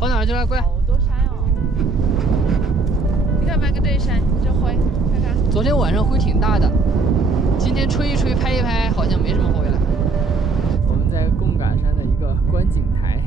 跑哪儿去了？过来。好多山哦。你看半个这一山，这灰，看看。昨天晚上灰挺大的，今天吹一吹，拍一拍，好像没什么灰了。我们在贡嘎山的一个观景台。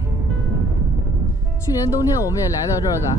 去年冬天我们也来到这儿的，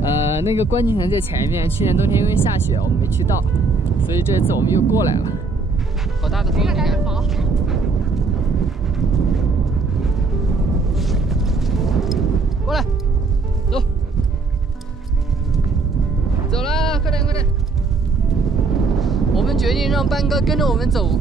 呃，那个观景台在前面。去年冬天因为下雪，我们没去到，所以这次我们又过来了。好大的风，你看。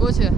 过去，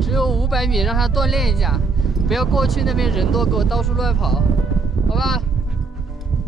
只有五百米，让他锻炼一下，不要过去那边人多，给我到处乱跑。好吧，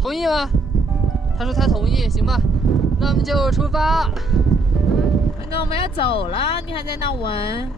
同意吗？他说他同意，行吧，那我们就出发。刚刚我们要走了，你还在那玩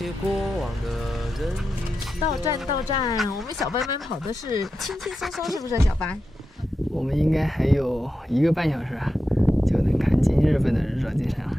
闻？到站到站，我们小班班跑的是轻轻松松，是不是小班？我们应该还有一个半小时啊就能看今日份的日照金山了。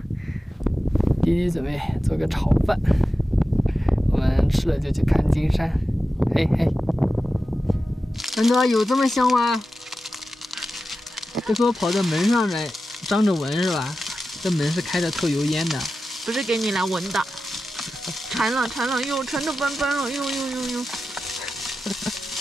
弟弟准备做个炒饭，我们吃了就去看金山。嘿嘿，班哥有这么香吗？这给我跑到门上来张着闻是吧？这门是开的透油烟的，不是给你来闻的。馋了，馋了，又馋到斑斑了，又又又又，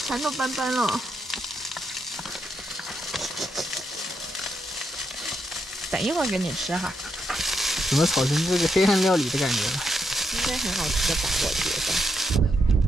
馋到斑斑了。等一会儿给你吃哈。怎么炒成这个黑暗料理的感觉了？应该很好吃的吧，我觉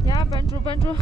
得。呀，斑猪，斑猪，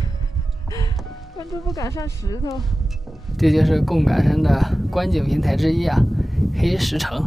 斑猪不敢上石头。这就是贡嘎山的观景平台之一啊，黑石城。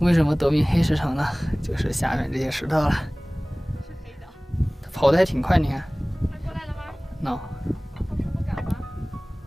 为什么得名黑石城呢？就是下面这些石头了。跑的还挺快，你看。他过来了吗？no。他不敢吗？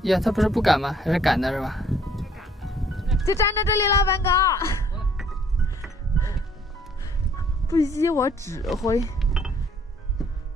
呀，他不是不敢吗？还是敢的是吧？就站在这里了，凡哥。不依我指挥。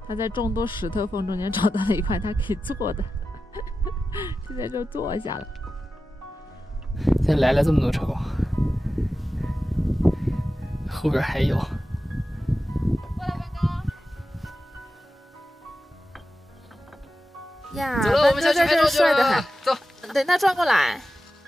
他在众多石头缝中间找到了一块他可以坐的，就在这坐下了。现在来了这么多车，后边还有。呀，班哥在这帅的很。走，等他转过来，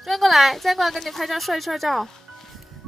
转过来，再过来给你拍张帅帅照。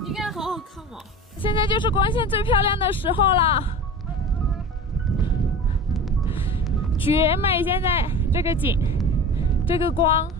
你看，好好看哦！现在就是光线最漂亮的时候了，绝美！现在这个景，这个光，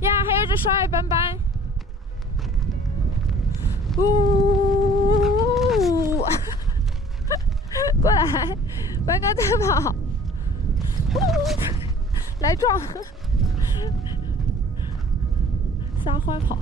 呀，还有只帅斑斑，呜！过来，班哥在跑，来撞，撒欢跑，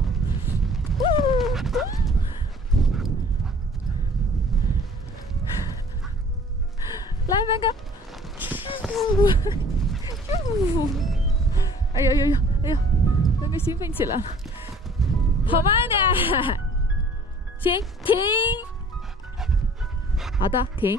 来班哥，哎呦呦呦，哎呦，班哥兴奋起来了，跑慢点，行，停，好的，停。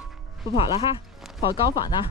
不跑了哈，跑高仿的。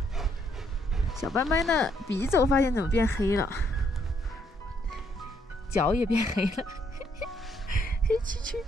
小斑斑的鼻子我发现怎么变黑了，脚也变黑了，黑黢黢。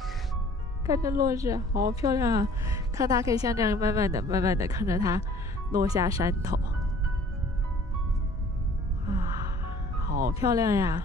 看着落日，好漂亮啊！看它可以像这样慢慢的、慢慢的看着它落下山头，啊，好漂亮呀！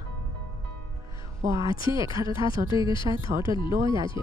哇，亲眼看着它从这个山头这里落下去，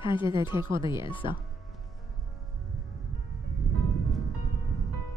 看现在天空的颜色。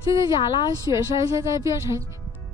现在雅拉雪山现在变成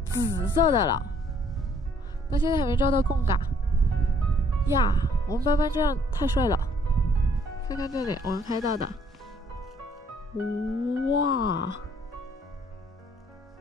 紫色的了，那现在还没照到贡嘎呀！我们班班这样太帅了，看看这里我们拍到的，哇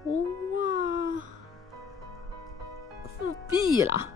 哇，复辟了！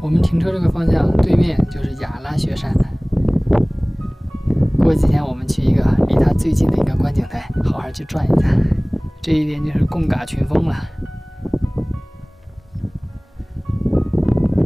我们停车这个方向对面就是雅拉雪山，过几天我们去一个离它最近的一个观景台，好好去转一下。这一边就是贡嘎群峰了。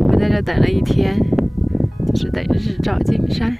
我在这等了一天，就是等日照金山，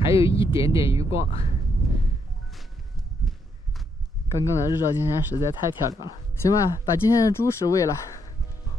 还有一点点余光。刚刚的日照金山实在太漂亮了。行吧，把今天的猪食喂了。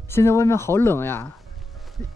现在外面好冷呀，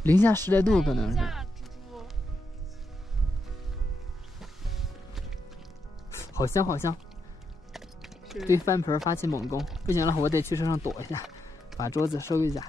零下十来度可能是。好香好香！对饭盆发起猛攻，不行了，我得去车上躲一下，把桌子收一下。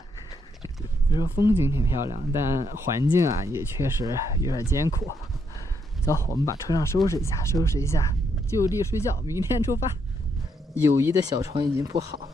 就说风景挺漂亮，但环境啊也确实有点艰苦。走，我们把车上收拾一下，收拾一下，就地睡觉，明天出发。友谊的小床已经铺好，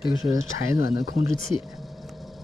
这个是柴暖的控制器，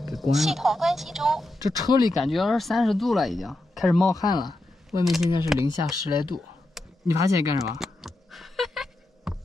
给关了。系统关机中。这车里感觉二三十度了，已经开始冒汗了。外面现在是零下十来度。你爬起来干什么？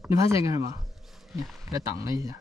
你爬起来干什么？你来挡了一下。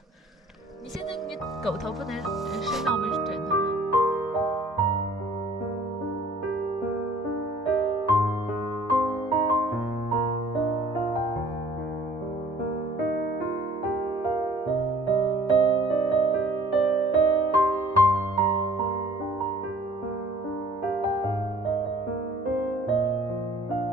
你现在你狗头不能伸到我们。